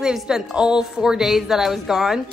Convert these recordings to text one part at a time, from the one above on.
I've spent all four days that I was gone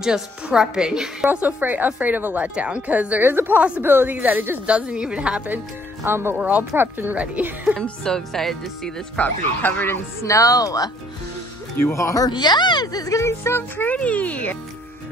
just prepping. We're also afraid, afraid of a letdown because there is a possibility that it just doesn't even happen. Um, but we're all prepped and ready. I'm so excited to see this property covered in snow. You are? Yes, it's gonna be so pretty.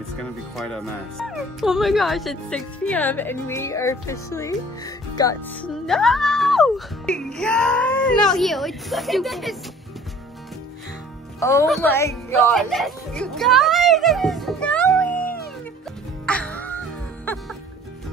It's gonna be quite a mess. Oh my gosh, it's 6 p.m. and we are officially got snow! Guys! Not you, it's stupid. Oh my gosh! You guys, it's snowing!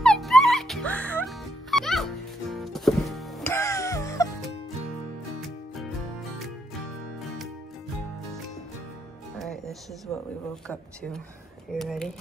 I'm back! Go! Alright, this is what we woke up to. Are you ready?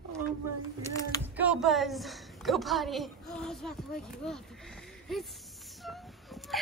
oh my gosh. Go Buzz! Go potty! Oh, I was about to wake you up. It's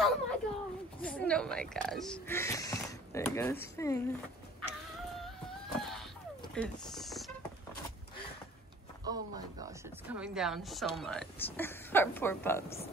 oh my god. Oh my gosh. There goes Finn. It's oh my gosh, it's coming down so much. Our poor pups.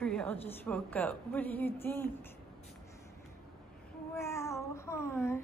Brielle just woke up. What do you think? Wow, huh?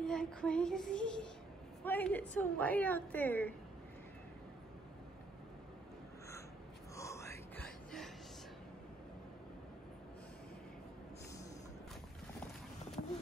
Is that crazy? Why is it so white out there? Oh my goodness.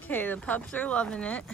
Okay, the pups are loving it.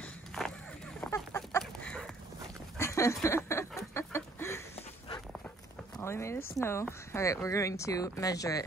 Ollie made of snow. All right, we're going to measure it.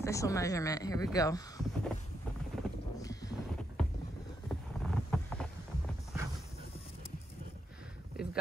Official measurement. Here we go.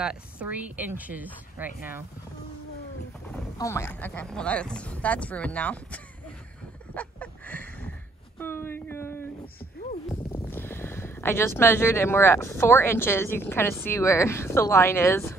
Got three inches right now. Oh my god. Okay. Well, that's that's ruined now. oh my gosh. I just measured and we're at four inches. You can kind of see where the line is.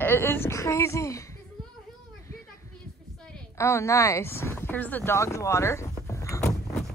It is crazy. There's a little hill over here that can be used for sledding. Oh, nice. Here's the dog's water.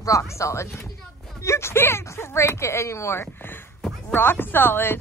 Rock solid. You can't break it anymore. Rock solid.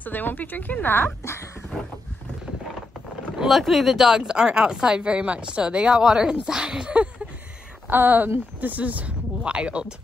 So they won't be drinking that. Luckily, the dogs aren't outside very much, so they got water inside. um, this is wild.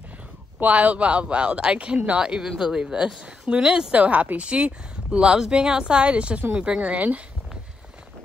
Wild, wild, wild. I cannot even believe this. Luna is so happy. She loves being outside. It's just when we bring her in,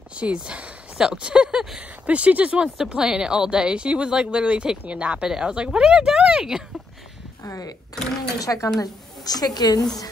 she's soaked. but she just wants to play in it all day. She was like literally taking a nap in it. I was like, what are you doing? all right, coming in to check on the chickens.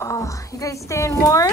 Oh, you guys staying warm?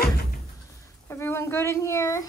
Everyone good in here?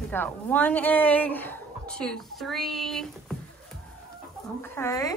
We got one egg, two, three. Okay.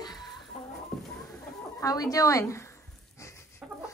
How we doing?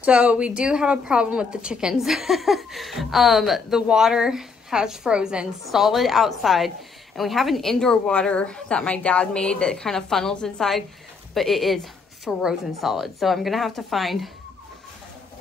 So we do have a problem with the chickens. um, the water has frozen solid outside and we have an indoor water that my dad made that kind of funnels inside, but it is frozen solid. So I'm gonna have to find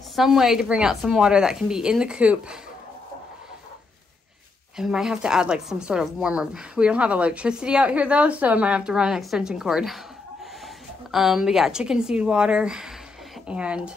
some way to bring out some water that can be in the coop. And we might have to add like some sort of warmer. We don't have electricity out here though, so I might have to run an extension cord. Um, but yeah, chicken seed water and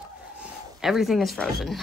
everything is frozen.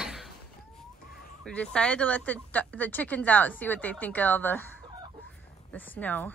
We've decided to let the, the chickens out, and see what they think of all the, the snow.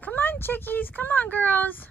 Come on, chickies. Come on, girls.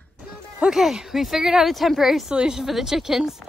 Okay, we figured out a temporary solution for the chickens.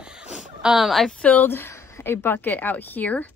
Um, I filled a bucket out here,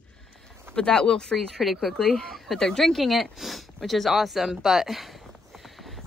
but that will freeze pretty quickly. But they're drinking it, which is awesome, but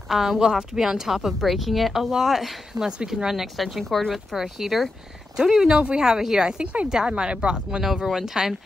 um, we'll have to be on top of breaking it a lot unless we can run an extension cord with for a heater. Don't even know if we have a heater. I think my dad might have brought one over one time.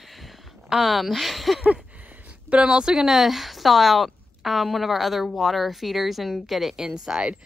Um, but I'm also gonna thaw out um, one of our other water feeders and get it inside.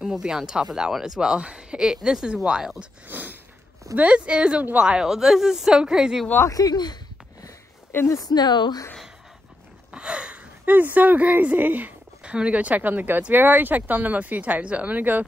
And we'll be on top of that one as well. It, this is wild. This is wild. This is so crazy. Walking in the snow is so crazy. I'm gonna go check on the goats. We already checked on them a few times, but I'm gonna go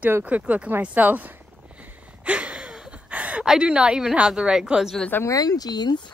do a quick look myself. I do not even have the right clothes for this. I'm wearing jeans,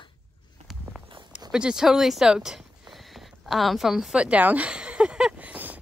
which is totally soaked um, from foot down.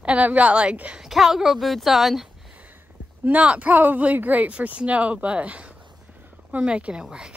and I've got like cowgirl boots on, Not probably great for snow, but we're making it work.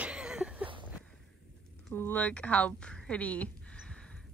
Look how pretty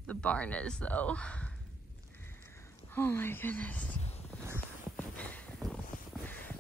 the barn is though. Oh my goodness.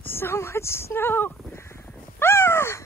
So much snow. Ah!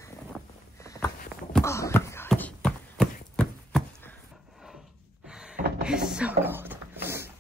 Oh my gosh. It's so cold.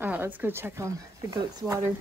Alright, let's go check on the goat's water.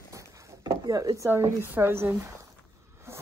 Yep, it's already frozen.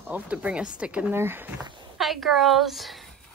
I'll have to bring a stick in there. Hi girls.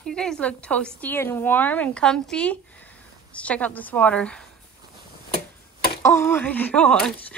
You guys look toasty and warm and comfy. Let's check out this water. Oh my gosh.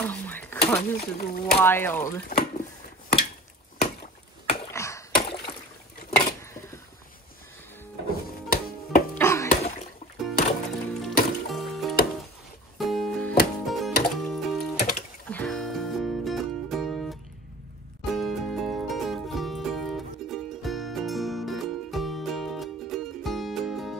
Oh my god, this is wild.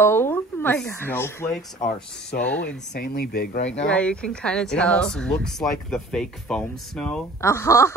Oh my the god. snowflakes are so insanely big right now. Yeah, you can kind of tell. it almost looks like the fake foam snow. Uh huh.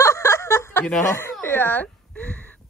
You know? yeah.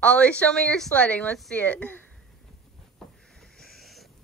Ollie, show me your sledding. Let's see it.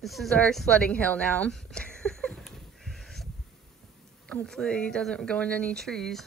This is our sledding hill now. Hopefully he doesn't go into any trees.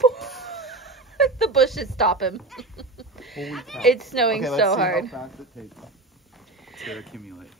the bushes stop him. It's snowing okay, so hard. How fast it takes. It's gonna accumulate.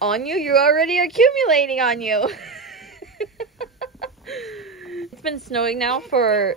On you, you're already accumulating on you. it's been snowing now for,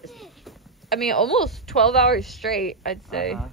I mean, almost 12 hours straight, I'd say. Uh-huh.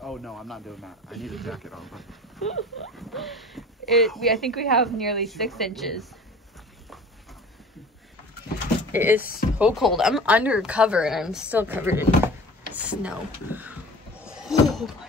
Oh no, I'm not doing that. I need a jacket on. It, we, I think we have nearly six inches. It is so cold. I'm under cover and I'm still covered in snow. Oh my.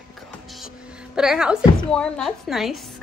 But our house is warm. That's nice.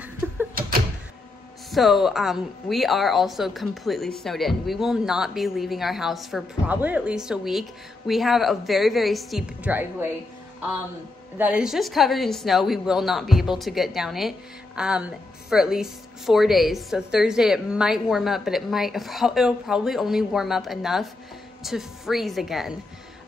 so um, we are also completely snowed in. We will not be leaving our house for probably at least a week. We have a very, very steep driveway. Um, that is just covered in snow. We will not be able to get down it um, for at least four days. So Thursday it might warm up, but it might it'll probably only warm up enough to freeze again.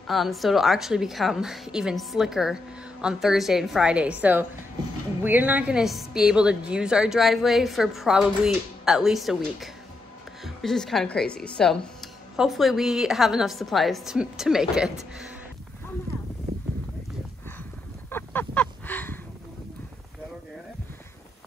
Um, so it'll actually become even slicker on Thursday and Friday. So we're not gonna be able to use our driveway for probably at least a week, which is kind of crazy. So hopefully we have enough supplies to, to make it.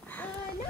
Uh, no.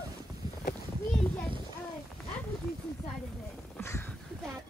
We inject uh, apple juice inside of it. Look at that.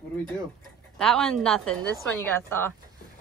What do we do? That one, nothing. This one you gotta thaw.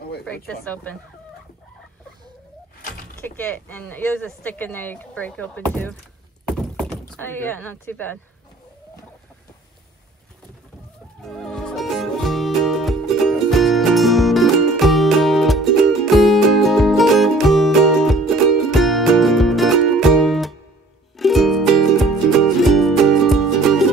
Oh wait, Break this one? open. Kick it, and there's a stick in there you could break open too. Oh yeah, not too bad.